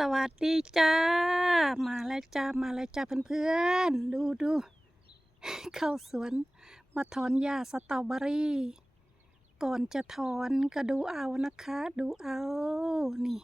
สวัสดีจ้า มาแล้วจ้า มาแล้วจ้าเพื่อนๆ ดูดู เข้าสวน มาถอนหญ้าสตรอเบอรี่ ก่อนจะถอนก็ดูเอานะคะ ดูเอา นี่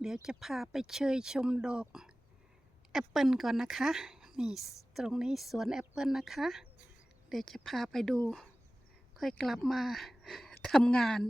เดี๋ยวจะพาไปเชยชมดอกแอปเปิลก่อนนะคะ นี่ตรงนี้สวนแอปเปิลนะคะ เดี๋ยวจะพาไปดู ค่อยกลับมาทำงาน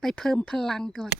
ไปเพิ่มพลังก่อน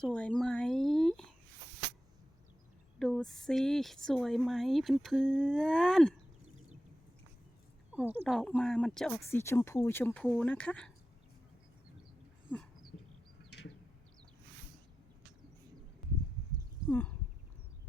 สวยไหม ดูสิสวยไหมเพื่อนๆออกดอกมามันจะออกสีชมพูชมพูนะคะ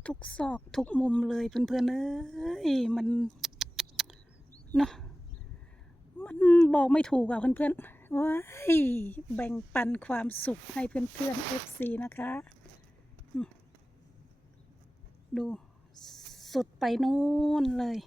ทุกซอกทุกมุมเลยเพื่อนๆเอ้ยมันเนาะมันบอกไม่ถูกอะเพื่อนๆ ว้ายแบ่งปันความสุขให้เพื่อนๆ FC นะคะ ดูสุดไปนู่นเลย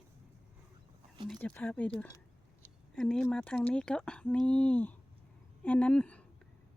นนี้จะพาไปดู อันนี้มาทางนี้ก็นี่อันนั้น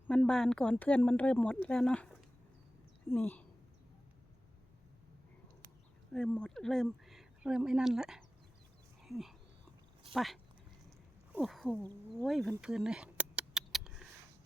มันบานก่อนเพื่อนมันเริ่มหมดแล้วเนาะนี่ เริ่มหมดเริ่มเริ่มไอ้นั่นละไปโอ้โหเพื่อนๆเลย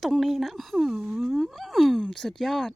ตรงนี้นะอื้อหือสุดยอด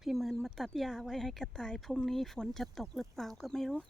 พี่เมินมาตัดหญ้าไว้ให้กระต่ายพรุ่งนี้ฝนจะตกหรือเปล่าก็ไม่รู้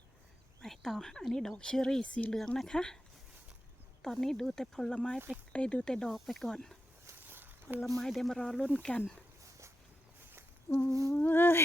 ไปต่อ อันนี้ดอกเชอรี่สีเหลืองนะคะ ตอนนี้ดูแต่ผลไม้ไปเอ้ยดูแต่ดอกไปก่อน ผลไม้เดี๋ยวมารอรุ่นกันเอ้ย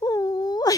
โอ้ย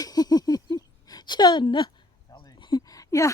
เชิญนะ Herrlich, อย่า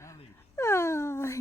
herrlich. เอ้ย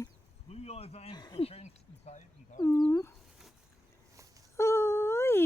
Frühläufer eines der schönsten Zeiten. อืมเอ้ ย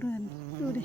เพื่อนๆดูดิ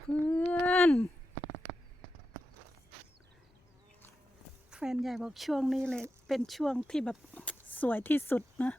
เพื่อนแฟนใหญ่บอกช่วงนี้เลย เป็นช่วงที่แบบสวยที่สุดนะ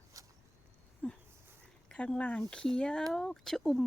ข้างล่างเขียวชอุ่ม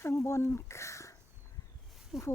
ข้างบน โอ้โห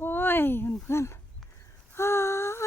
โอ้ยเพื่อนๆอ้า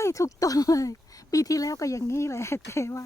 ยทุกต้นเลย ปีที่แล้วก็อย่างนี้แหละแต่ว่า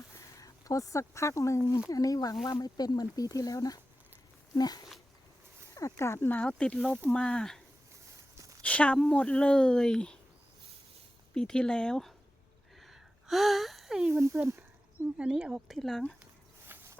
พอสักพักหนึ่งอันนี้หวังว่าไม่เป็นเหมือนปีที่แล้วนะ เนี่ย อากาศหนาวติดลบมาช้ำหมดเลย ปีที่แล้วอ้ยเพื่อนๆอันนี้ออกทีหลัง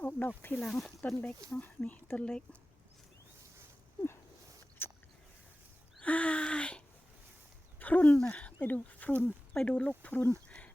ออกดอกทีหลังต้นเล็กเนาะนี่ต้นเล็กอ้พรุนนะไปดูพรุนไปดูลูกพรุน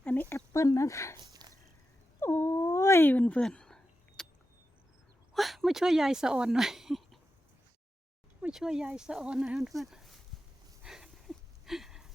อันนี้แอปเปิลนะคะโอ้ ยเพื่อนๆว้ามาช่วยยายสะออนหน่อยมาช่วยยายสะออนหน่อยเพื่อนๆ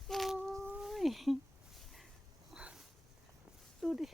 โอ้ยดูดิ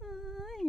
เอ้ย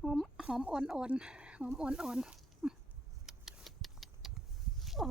หอมหอมอ่อนๆหอมอ่อนๆโอ้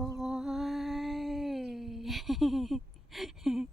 ย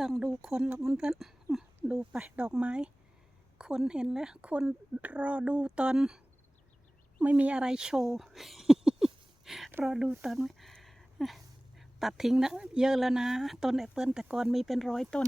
ต้องดูคนหรอกเพื่อนๆดูไปดอกไม้ คนเห็นแล้ว คนรอดูตอน ไม่มีอะไรโชว์ รอดูตอน ตัดทิ้งนะเยอะแล้วนะ ต้นแอปเปิลแต่ก่อนมีเป็นร้อยต้น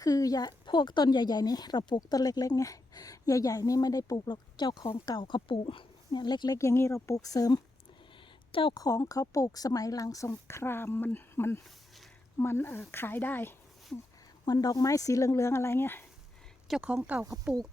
คืออย่าพวกต้นใหญ่ ๆ นี่เราปลูกต้นเล็กๆไงใหญ่ ๆ นี่ไม่ได้ปลูกหรอกเจ้าของเก่าเขาปลูกเนี่ยเล็ก ๆ อย่างนี้เราปลูกเสริม เจ้าของเขาปลูกสมัยหลังสงครามมันมัน มันขายได้มันดอกไม้สีเหลืองๆอะไรเงี้ย เจ้าของเก่าเขาปลูก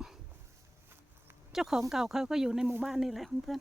เจ้าของเก่าเขาก็อยู่ในหมู่บ้านนี่แหละเพื่อน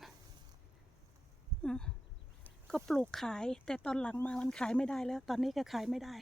ๆก็ปลูกขาย แต่ตอนหลังมามันขายไม่ได้แล้ว ตอนนี้ก็ขายไม่ได้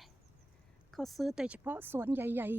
เขาซื้อแต่เฉพาะสวนใหญ่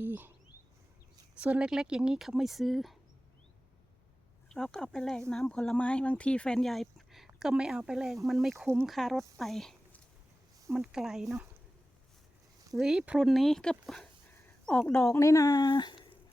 ๆ สวนเล็ก ๆ อย่างนี้เขาไม่ซื้อ เราก็เอาไปแลกน้ำผลไม้ บางทีแฟนยายก็ไม่เอาไปแลกมันไม่คุ้มค่ารถไป มันไกลเนาะ เฮ้ยพรุนนี้ก็ออกดอกนี่นา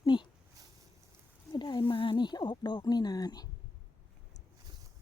นี่ ไม่ได้มานี่ออกดอกนี่นานี่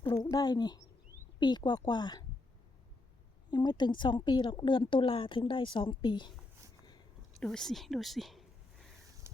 ปลูกได้นี่ ปีกว่าๆยังไม่ถึงสองปีหรอกเดือนตุลาถึงได้สองปี ดูสิ ดูสิ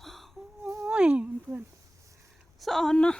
โอ้ยเพื่อนสอนเนาะ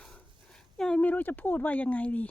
ยายไม่รู้จะพูดว่ายังไงดี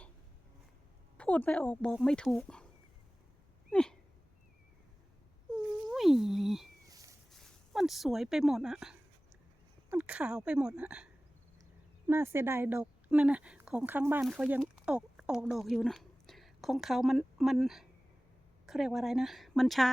พูดไม่ออกบอกไม่ถูก นี่อุ้ ยมันสวยไปหมดอะมันขาวไปหมดอะน่าเสียดายดอกนั่นนะของข้างบ้านเขายังออกออกดอกอยู่นะของเขามันมันเขาเรียกว่าอะไรนะ มันช้า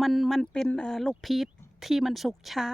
มันมันเป็นลูกพีชที่มันสุกช้า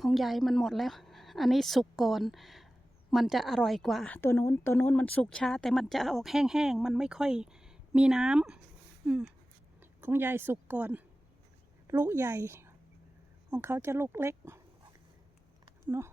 ของยายมันหมดแล้ว อันนี้สุกก่อน มันจะอร่อยกว่า ตัวนู้น ตัวนู้นมันสุกช้า แต่มันจะออกแห้งๆ มันไม่ค่อยมีน้ำอืมของยายสุกก่อน ลูกใหญ่ ของเขาจะลูกเล็กเนาะ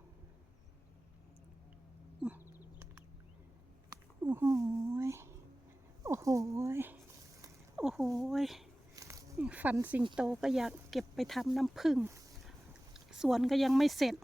โอ้โหโอ้โหโอ้โหฟันสิงโตก็อยากเก็บไปทำน้ำผึ้งสวนก็ยังไม่เสร็จ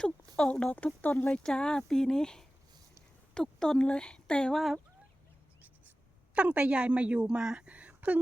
ทุกออกดอกทุกต้นเลยจ้าปีนี้ ทุกต้นเลย แต่ว่า ตั้งแต่ยายมาอยู่มา เพิ่ง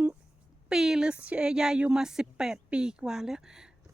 ปีหรือยายอยู่มาสิบแปดปีกว่าแล้ว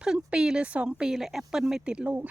เพิ่งปีหรือสองปีเลยแอปเปิลไม่ติดลูก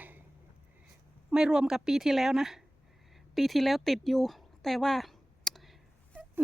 ไม่รวมกับปีที่แล้วนะ ปีที่แล้วติดอยู่ แต่ว่า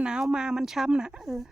หนาวมามันช้ำนะเออ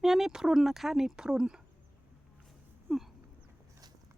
เนี่ยนี่พรุนนะคะ นี่พรุน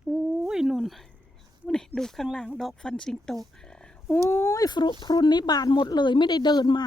อุ้ยนุ่นนี่ดูข้างล่างดอกฟันสิงโต โอ้ยฟรุพรุนนี้บานหมดเลยไม่ได้เดินมา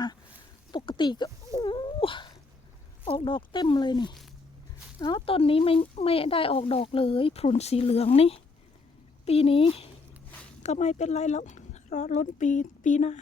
ปกติก็อู้ออกดอกเต็มเลยนี่เอาต้นนี้ไม่ไม่ได้ออกดอกเลยพรุนสีเหลืองนี่ ปีนี้ก็ไม่เป็นไรหรอกรอลุ้นปีปีหน้า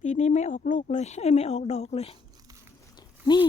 ปีนี้ไม่ออกลูกเลยไอ้ไม่ออกดอกเลย นี่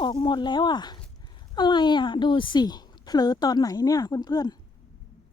ออกหมดแล้วอะ อะไรอะ ดูสิเผลอตอนไหนเนี่ยเพื่อน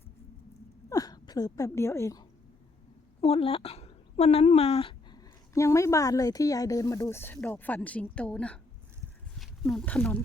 ๆอะเผลอแป๊บเดียวเอง หมดล้ววันนั้นมายังไม่บานเลยที่ยายเดินมาดูดอกฝันสิงโตนะนนถนน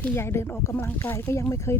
ที่ยายเดินออกกำลังกายก็ยังไม่เคย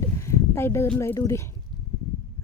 ได้เดินเลยดูดิ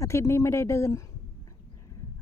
อาทิตย์นี้ไม่ได้เดิน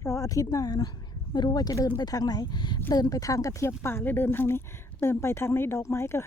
รออาทิตย์หน้าเนาะไม่รู้ว่าจะเดินไปทางไหน เดินไปทางกระเทียมป่าหรือเดินทางนี้ เดินไปทางนี้ดอกไม้ก็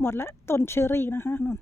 หมดละต้นเชอรี่นะฮะนน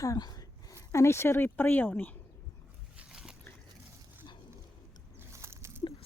ทาง อันนี้เชอรี่เปรี้ยวนี่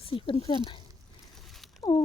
สิเพื่อนๆ โอ้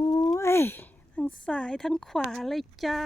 ย ทั้งซ้ายทั้งขวาเลยจ้า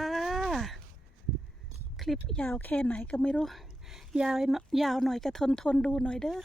คลิปยาวแค่ไหนก็ไม่รู้ ยาวยาวหน่อยก็ทนทนดูหน่อยเด้อ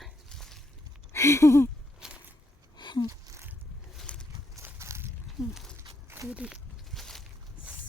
ดูดิ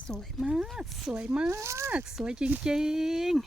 สวยมาก สวยมาก สวยจริงๆ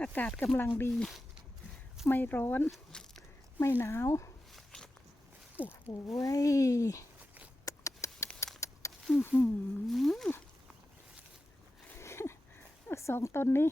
อากาศกำลังดี ไม่ร้อน ไม่หนาว โอ้โหสองต้นนี้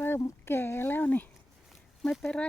เริ่มแก่แล้วนี่ ไม่เป็นไร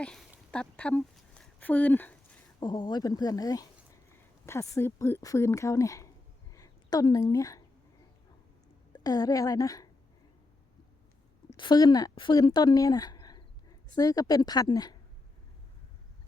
ตัดทำฟืน โอ้โหเพื่อนๆเอ้ยถ้าซื้อฟืนเขาเนี่ย ต้นหนึ่งเนี่ย เออเรียกอะไรนะ ฟืนอะฟืนต้นเนี้ยนะซื้อก็เป็นพันเนี่ย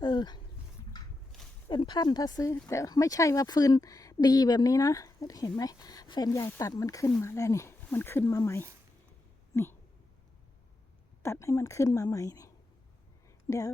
เออ เป็นพันถ้าซื้อ แต่ไม่ใช่ว่าฟืนดีแบบนี้นะ เห็นไหม แฟนยายตัดมันขึ้นมาแล้วนี่ มันขึ้นมาใหม่ นี่ ตัดให้มันขึ้นมาใหม่นี่ เดี๋ยว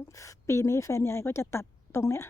ปีนี้แฟนยายก็จะตัดตรงเนี้ย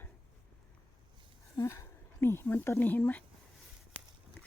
นี่มันต้นนี้เห็นไหม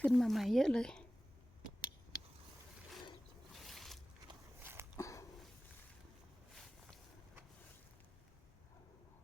ขึ้นมาใหม่เยอะเลย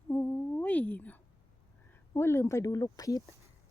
โอ้ยโอ้ยลืมไปดูลูกพีช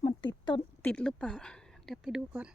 มันติดต้นติดหรือเปล่า เดี๋ยวไปดูก่อน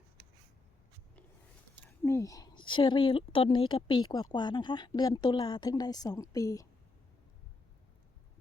นี่เชอรี่ต้นนี้ก็ปีกว่าๆนะคะ เดือนตุลาถึงได้สองปี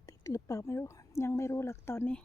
ติดหรือเปล่าไม่รู้ ยังไม่รู้หรอกตอนนี้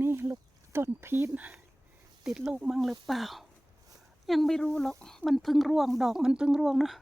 นี่ลูกต้นพีชติดลูกมั้งหรือเปล่า ยังไม่รู้หรอก มันเพิ่งร่วงดอกมันเพิ่งร่วงเนะ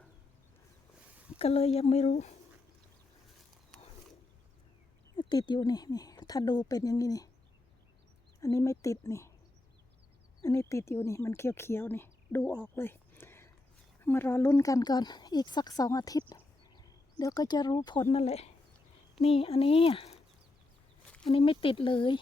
ก็เลยยังไม่รู้ ติดอยู่นี่นี่ถ้าดูเป็นอย่างนี้นี่ อันนี้ไม่ติดนี่ อันนี้ติดอยู่นี่ มันเขียวๆนี่ ดูออกเลย มารอลุ้นกันก่อน อีกสักสองอาทิตย์ เดี๋ยวก็จะรู้ผลนั่นแหละ นี่อันนี้ อันนี้ไม่ติดเลย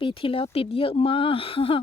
ปีที่แล้วติดเยอะมาก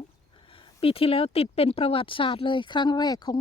ปีที่แล้วติดเป็นประวัติศาสตร์เลย ครั้งแรกของ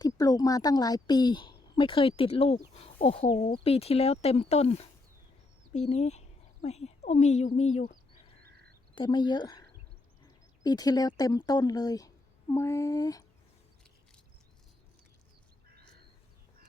ที่ปลูกมาตั้งหลายปี ไม่เคยติดลูก โอ้โห ปีที่แล้วเต็มต้น ปีนี้ไม่โอ้มีอยู่มีอยู่ แต่ไม่เยอะ ปีที่แล้วเต็มต้นเลยแม่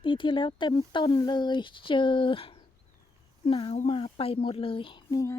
ปีที่แล้วเต็มต้นเลย เจอ หนาวมาไปหมดเลย นี่ไง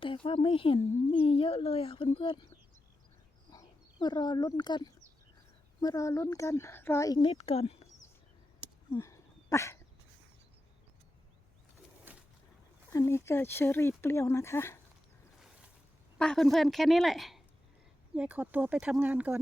แต่ว่าไม่เห็นมีเยอะเลยอะเพื่อนๆมารอลุ้นกัน มารอลุ้นกัน รออีกนิดก่อนไป อันนี้เก็เชอรี่เปรี้ยวนะคะป้าเพื่อนๆแค่นี้แหละยายขอตัวไปทำงานก่อน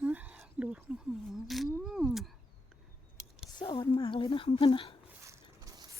ฮะดูสะออนมากเลยนะเพื่อนๆนะ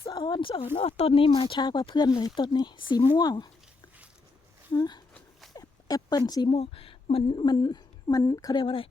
สะออนสะออนอ๋อต้นนี้มาช้ากว่าเพื่อนเลยต้นนี้สีม่วงฮะแอปเปิลสีม่วงมันมันมันเขาเรียกว่าอะไร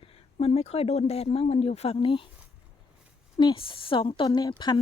มันไม่ค่อยโดนแดดมั้งมันอยู่ฝั่งนี้ นี่สองต้นเนี่ยพัน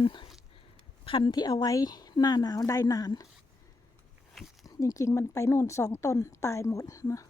พันธุ์ที่เอาไว้หน้าหนาวได้นาน จริงๆ มันไปโน่นสองต้นตายหมดนะ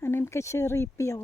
อันนี้ก็เชอรี่เปรียว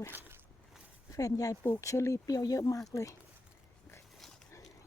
แฟนยายปลูกเชอรี่เปรียวเยอะมากเลย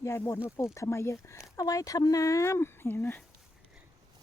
ยายบ่นว่าปลูกทำไมเยอะ เอาไว้ทำน้ำเห็นไหม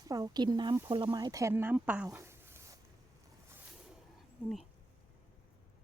เปล่ากินน้ำผลไม้แทนน้ำเปล่านี่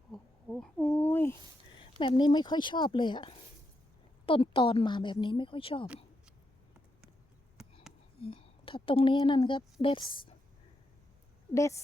โอ้โหโอ้ย แบบนี้ไม่ค่อยชอบเลยอะต้นตอนมาแบบนี้ไม่ค่อยชอบ ถ้าตรงนี้นั่นก็เดสเดส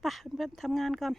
ไปเพื่อนทำงานก่อน